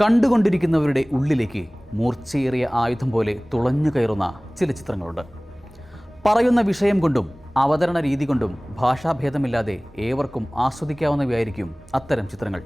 കണ്ടുകൊണ്ടിരിക്കുന്നവരുടെ ഉള്ളിലേക്ക് മൂർച്ചയേറിയ ആയുധം പോലെ തുളഞ്ഞു കയറുന്ന ചില ചിത്രങ്ങളുണ്ട്. പറയുന്ന വിഷയം കൊണ്ടും അവതരണ രീതി കൊണ്ടും ഭാഷാഭേദമില്ലാതെ ഏവർക്കും ആസ്വദിക്കാവുന്നവയായിരിക്കും അത്തരം ചിത്രങ്ങൾ.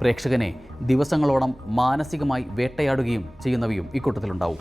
പ്രേക്ഷകനെ ദിവസങ്ങളോളം മാനസികമായി വേട്ടയാടുകയും ചെയ്യുന്നവയും ഇക്കൂട്ടത്തിലുണ്ടാവും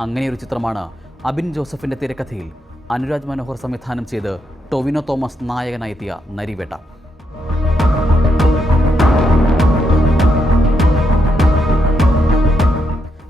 അങ്ങനെയൊരു ചിത്രമാണ് അബിൻ ജോസഫിന്റെ തിരക്കഥയിൽ അനുരാജ് മനോഹർ സംവിധാനം ചെയ്ത് ടൊവിനോ തോമസ് നായകനായെത്തിയ നരിവേട്ട.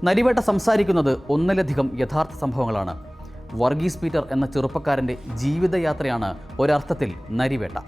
നരിവേട്ട സംസാരിക്കുന്നത് ഒന്നിലധികം യഥാർത്ഥ സംഭവങ്ങളാണ്. വർഗീസ് പീറ്റർ എന്ന ചെറുപ്പക്കാരന്റെ ജീവിതയാത്രയാണ് ഒരർത്ഥത്തിൽ നരിവേട്ട.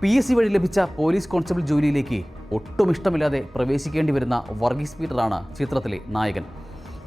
പി എസ് സി വഴി ലഭിച്ച പോലീസ് കോൺസ്റ്റബിൾ ജോലിയിലേക്ക് ഒട്ടും ഇഷ്ടമില്ലാതെ പ്രവേശിക്കേണ്ടി വരുന്ന വർഗീസ് പീറ്ററാണ് ചിത്രത്തിലെ നായകൻ.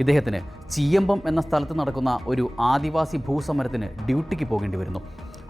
ഇദ്ദേഹത്തിന് ചീയമ്പം എന്ന സ്ഥലത്ത് നടക്കുന്ന ഒരു ആദിവാസി ഭൂസമരത്തിന് ഡ്യൂട്ടിക്ക് പോകേണ്ടി വരുന്നു.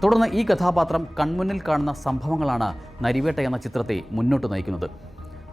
തുടർന്ന് ഈ കഥാപാത്രം കൺമുന്നിൽ കാണുന്ന സംഭവങ്ങളാണ് നരിവേട്ട എന്ന ചിത്രത്തെ മുന്നോട്ട് നയിക്കുന്നത്.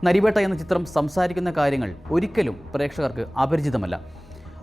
നരിവേട്ട എന്ന ചിത്രം സംസാരിക്കുന്ന കാര്യങ്ങൾ ഒരിക്കലും പ്രേക്ഷകർക്ക് അപരിചിതമല്ല.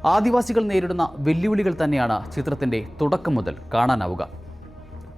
ആദിവാസികൾ നേരിടുന്ന വെല്ലുവിളികൾ തന്നെയാണ് ചിത്രത്തിന്റെ തുടക്കം മുതൽ കാണാനാവുക.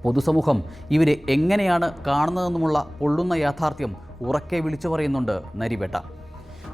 പൊതുസമൂഹം ഇവരെ എങ്ങനെയാണ് കാണുന്നതെന്നുമുള്ള പൊള്ളുന്ന യാഥാർത്ഥ്യം ഉറക്കെ വിളിച്ചു പറയുന്നുണ്ട് നരിവേട്ട.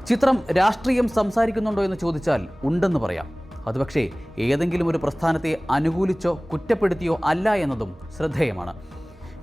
ചിത്രം രാഷ്ട്രീയം സംസാരിക്കുന്നുണ്ടോ എന്ന് ചോദിച്ചാൽ ഉണ്ടെന്ന് പറയാം. അതുപക്ഷേ ഏതെങ്കിലും ഒരു പ്രസ്ഥാനത്തെ അനുകൂലിച്ചോ കുറ്റപ്പെടുത്തിയോ അല്ല എന്നതും ശ്രദ്ധേയമാണ്.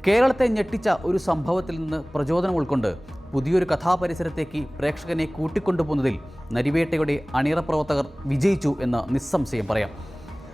കേരളത്തെ ഞെട്ടിച്ച ഒരു സംഭവത്തിൽ നിന്ന് പ്രചോദനം ഉൾക്കൊണ്ട് പുതിയൊരു കഥാപരിസരത്തേക്ക് പ്രേക്ഷകനെ കൂട്ടിക്കൊണ്ടുപോകുന്നതിൽ നരിവേട്ടയുടെ അണിയറ പ്രവർത്തകർ വിജയിച്ചു എന്ന് നിസ്സംശയം പറയാം.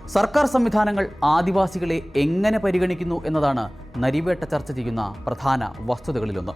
സർക്കാർ സംവിധാനങ്ങൾ ആദിവാസികളെ എങ്ങനെ പരിഗണിക്കുന്നു എന്നതാണ് നരിവേട്ട ചർച്ച ചെയ്യുന്ന പ്രധാന വസ്തുതകളിലൊന്ന്.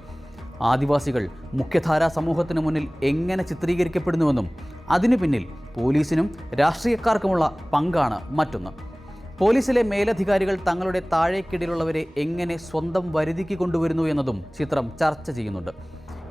ആദിവാസികൾ മുഖ്യധാരാ സമൂഹത്തിന് മുന്നിൽ എങ്ങനെ ചിത്രീകരിക്കപ്പെടുന്നുവെന്നും അതിനു പിന്നിൽ പോലീസിനും രാഷ്ട്രീയക്കാർക്കുമുള്ള പങ്കാണ് മറ്റൊന്ന്. പോലീസിലെ മേലധികാരികൾ തങ്ങളുടെ താഴേക്കിടയിലുള്ളവരെ എങ്ങനെ സ്വന്തം വരുതിക്ക് കൊണ്ടുവരുന്നു എന്നതും ചിത്രം ചർച്ച ചെയ്യുന്നുണ്ട്.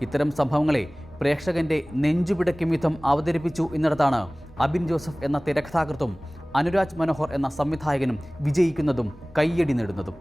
ഇത്തരം സംഭവങ്ങളെ പ്രേക്ഷകന്റെ നെഞ്ചുപിടയ്ക്കും വിധം അവതരിപ്പിച്ചു എന്നിടത്താണ് അബിൻ ജോസഫ് എന്ന തിരക്കഥാകൃത്തും അനുരാജ് മനോഹർ എന്ന സംവിധായകനും വിജയിക്കുന്നതും കയ്യടി നേടുന്നതും.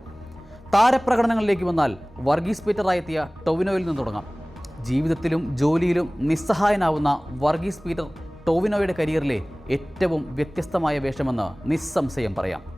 താരപ്രകടനങ്ങളിലേക്ക് വന്നാൽ വർഗീസ് പീറ്ററായെത്തിയ ടൊവിനോയിൽ നിന്ന് തുടങ്ങാം. ജീവിതത്തിലും ജോലിയിലും നിസ്സഹായനാവുന്ന വർഗീസ് പീറ്റർ ടോവിനോയുടെ കരിയറിലെ ഏറ്റവും വ്യത്യസ്തമായ വേഷമെന്ന് നിസ്സംശയം പറയാം.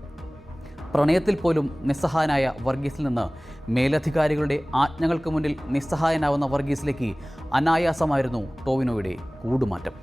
പ്രണയത്തിൽ പോലും നിസ്സഹായനായ വർഗീസിൽ നിന്ന് മേലധികാരികളുടെ ആജ്ഞകൾക്ക് മുന്നിൽ നിസ്സഹായനാവുന്ന വർഗീസിലേക്ക് അനായാസമായിരുന്നു ടോവിനോയുടെ കൂടുമാറ്റം.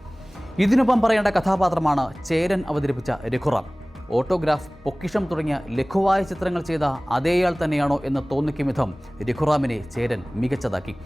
ഇതിനൊപ്പം പറയേണ്ട കഥാപാത്രമാണ് ചേരൻ അവതരിപ്പിച്ച രഘുറാം. ഓട്ടോഗ്രാഫ് പൊക്കിഷം തുടങ്ങിയ ലഘുവായ ചിത്രങ്ങൾ ചെയ്ത അതേയാൾ തന്നെയാണോ എന്ന് തോന്നിക്കും വിധം രഘുറാമിനെ ചേരൻ മികച്ചതാക്കി.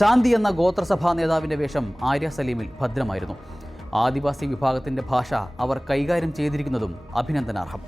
ശാന്തി എന്ന ഗോത്രസഭാ നേതാവിന്റെ വേഷം ആര്യ സലീമിൽ ഭദ്രമായിരുന്നു. ആദിവാസി വിഭാഗത്തിന്റെ ഭാഷ അവർ കൈകാര്യം ചെയ്തിരിക്കുന്നതും അഭിനന്ദനാർഹം.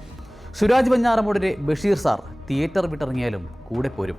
സുരാജ് ബഞ്ഞാറമൂടിന്റെ ബഷീർ സാർ തിയേറ്റർ വിട്ടിറങ്ങിയാലും കൂടെ പോരും.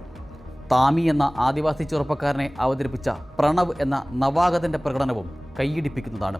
താമി എന്ന ആദിവാസി ചെറുപ്പക്കാരനെ അവതരിപ്പിച്ച പ്രണവ് എന്ന നവാഗതന്റെ പ്രകടനവും കൈയിടിപ്പിക്കുന്നതാണ്.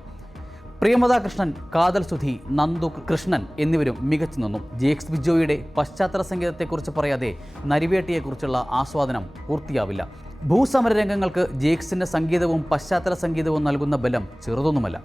പ്രിയമതാ കൃഷ്ണൻ കാതൽ സുധി നന്ദു കൃഷ്ണൻ എന്നിവരും മികച്ചു നിന്നു. ജേക്സ് ബിജോയുടെ പശ്ചാത്തല സംഗീതത്തെക്കുറിച്ച് പറയാതെ നരിവേട്ടിയെക്കുറിച്ചുള്ള ആസ്വാദനം പൂർത്തിയാവില്ല. ഭൂസമര രംഗങ്ങൾക്ക് ജേക്സിന്റെ സംഗീതവും പശ്ചാത്തല സംഗീതവും നൽകുന്ന ബലം ചെറുതൊന്നുമല്ല.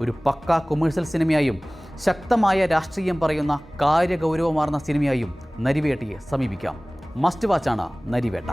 ഒരു പക്കാ കൊമേഴ്സ്യൽ സിനിമയായും ശക്തമായ രാഷ്ട്രീയം പറയുന്ന കാര്യഗൗരവമാർന്ന സിനിമയായും നരിവേട്ടയെ സമീപിക്കാം. മസ്റ്റ് വാച്ചാണ് നരിവേട്ട.